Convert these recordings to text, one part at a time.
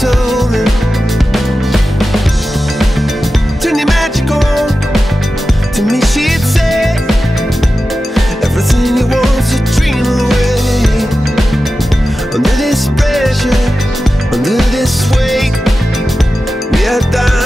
told him Turn the magic on. To me she'd say Everything you want to dream away. Under this pressure Under this weight We are dying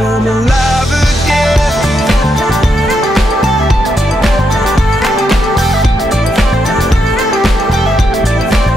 come alive again.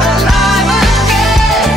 Alive again.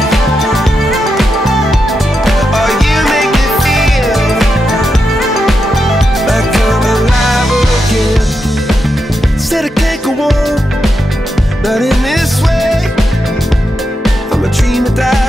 Oh, you make me feel Like I'm alive again. Said I can't go on Not in this way. I'm a dream of that.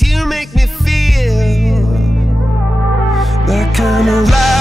You make me feel. Like I'm alive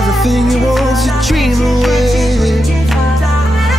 everything you want to dream away.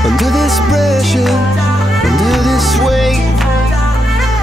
Under this pressure, under this weight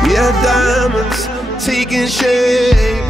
We are diamonds taking shape.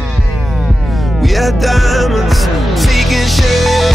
We are diamonds taking shape.